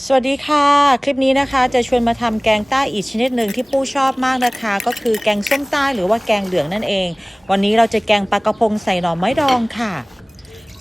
สวัสดีค่ะ คลิปนี้นะคะจะชวนมาทำแกงใต้อีกชนิดหนึ่งที่ปู้ชอบมากนะคะ ก็คือแกงส้มใต้หรือว่าแกงเหลืองนั่นเอง วันนี้เราจะแกงปลากระพงใส่หน่อไม้ดองค่ะ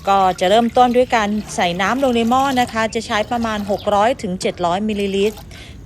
ก็จะเริ่มต้นด้วยการใส่น้ำลงในหม้อนะคะ จะใช้ประมาณ 600ถึง700มิลลิลิตร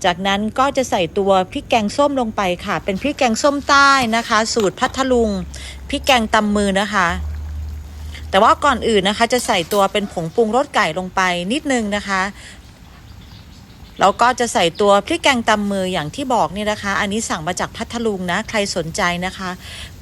จากนั้นก็จะใส่ตัวพริกแกงส้มลงไปค่ะ เป็นพริกแกงส้มใต้นะคะ สูตรพัทลุงพริกแกงตำมือนะคะแต่ว่าก่อนอื่นนะคะจะใส่ตัวเป็นผงปรุงรสไก่ลงไปนิดนึงนะคะ แล้วก็จะใส่ตัวพริกแกงตำมืออย่างที่บอกนี่นะคะ อันนี้สั่งมาจากพัทลุงนะ ใครสนใจนะคะ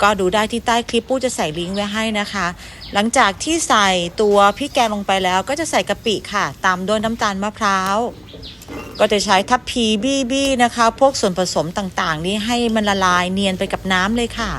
ก็ดูได้ที่ใต้คลิปปู้จะใส่ลิงก์ไว้ให้นะคะ หลังจากที่ใส่ตัวพริกแกงลงไปแล้ว ก็จะใส่กะปิค่ะ ตามด้วยน้ำตาลมะพร้าว ก็จะใช้ทัพพีบี้บี้นะคะ พวกส่วนผสมต่างๆ นี้ให้มันละลายเนียนไปกับน้ำเลยค่ะ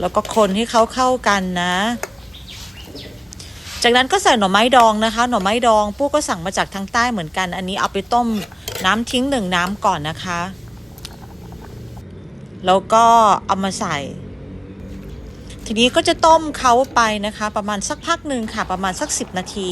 แล้วก็คนให้เขาเข้ากันนะ จากนั้นก็ใส่หน่อไม้ดองนะคะ หน่อไม้ดองปู้ก็สั่งมาจากทางใต้เหมือนกัน อันนี้เอาไปต้มน้ำทิ้งหนึ่งน้ำก่อนนะคะ แล้วก็เอามาใส่ ทีนี้ก็จะต้มเขาไปนะคะ ประมาณสักพักหนึ่งค่ะ ประมาณสักสิบนาที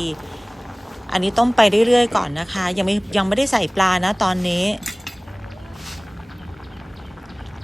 อันนี้ต้มไปเรื่อยๆก่อนนะคะ ยังไม่ยังไม่ได้ใส่ปลานะตอนนี้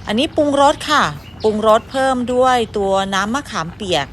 อันนี้ปรุงรสค่ะ ปรุงรสเพิ่มด้วยตัวน้ำมะขามเปียก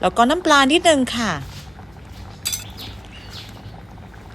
แล้วก็น้ำปลานิดนึงค่ะ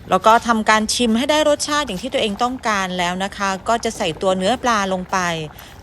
แล้วก็ทำการชิมให้ได้รสชาติอย่างที่ตัวเองต้องการแล้วนะคะ ก็จะใส่ตัวเนื้อปลาลงไป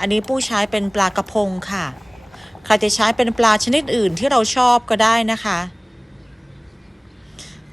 อันนี้ผู้ใช้เป็นปลากระพงค่ะ ใครจะใช้เป็นปลาชนิดอื่นที่เราชอบก็ได้นะคะ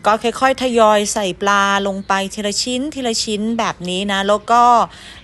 ก็ค่อยๆทยอยใส่ปลาลงไปทีละชิ้นทีละชิ้นแบบนี้นะ แล้วก็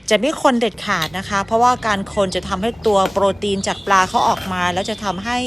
จะไม่คนเด็ดขาดนะคะ เพราะว่าการคนจะทำให้ตัวโปรตีนจากปลาเขาออกมา แล้วจะทำให้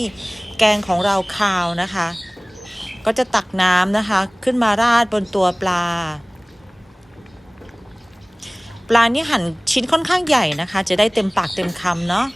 แกงของเราคาวนะคะ ก็จะตักน้ำนะคะ ขึ้นมาราดบนตัวปลา ปลานี่หั่นชิ้นค่อนข้างใหญ่นะคะ จะได้เต็มปากเต็มคำเนาะ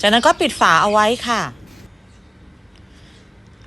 จากนั้นก็ปิดฝาเอาไว้ค่ะ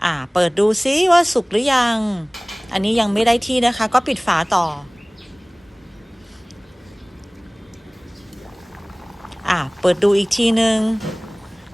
อ่า เปิดดูซิว่าสุกหรือยัง อันนี้ยังไม่ได้ที่นะคะ ก็ปิดฝาต่อ อ่า เปิดดูอีกทีนึง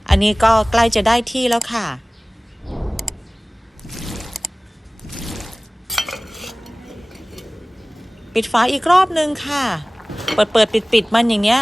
อันนี้ก็ใกล้จะได้ที่แล้วค่ะ ปิดฝาอีกรอบนึงค่ะ เปิดเปิดปิดปิดมันอย่างเนี้ย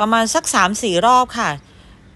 ประมาณสักสามสี่รอบค่ะ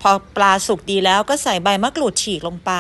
พอปลาสุกดีแล้วก็ใส่ใบมะกรูดฉีกลงไป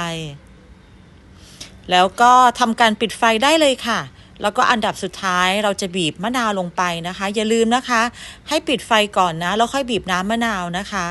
แล้วก็ทำการปิดไฟได้เลยค่ะแล้วก็อันดับสุดท้ายเราจะบีบมะนาวลงไปนะคะ อย่าลืมนะคะ ให้ปิดไฟก่อนนะ แล้วค่อยบีบน้ำมะนาวนะคะ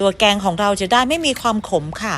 ตัวแกงของเราจะได้ไม่มีความขมค่ะ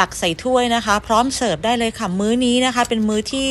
ตักใส่ถ้วยนะคะ พร้อมเสิร์ฟได้เลยค่ะ มื้อนี้นะคะ เป็นมื้อที่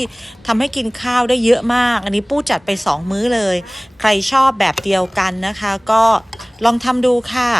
ทำให้กินข้าวได้เยอะมาก อันนี้ปู้จัดไป 2 มื้อเลย ใครชอบแบบเดียวกันนะคะ ก็ลองทำดูค่ะ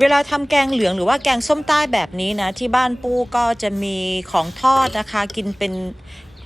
เวลาทำแกงเหลืองหรือว่าแกงส้มใต้แบบนี้นะ ที่บ้านปู้ก็จะมีของทอดนะคะ กินเป็น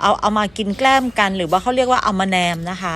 เอาเอามากินแกล้มกัน หรือว่าเขาเรียกว่าเอามาแนมนะคะ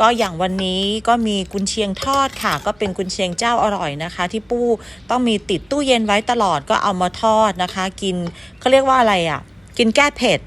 ก็อย่างวันนี้ก็มีกุนเชียงทอดค่ะ ก็เป็นกุนเชียงเจ้าอร่อยนะคะ ที่ปู้ต้องมีติดตู้เย็นไว้ตลอดก็เอามาทอดนะคะ กินเขาเรียกว่าอะไรอะ่ะ กินแก้เผ็ด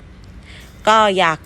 ก็อยาก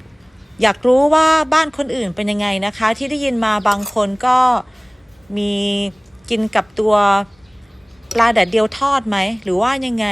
อยากรู้ว่าบ้านคนอื่นเป็นยังไงนะคะ ที่ได้ยินมาบางคนก็มีกินกับตัวปลาแดดเดียวทอดไหม หรือว่ายังไง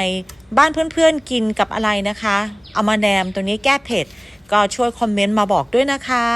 บ้านเพื่อนๆกินกับอะไรนะคะ เอามาแนมตัวนี้แก้เผ็ด ก็ช่วยคอมเมนต์มาบอกด้วยนะคะ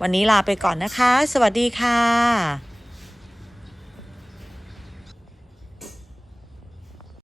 วันนี้ลาไปก่อนนะคะ สวัสดีค่ะ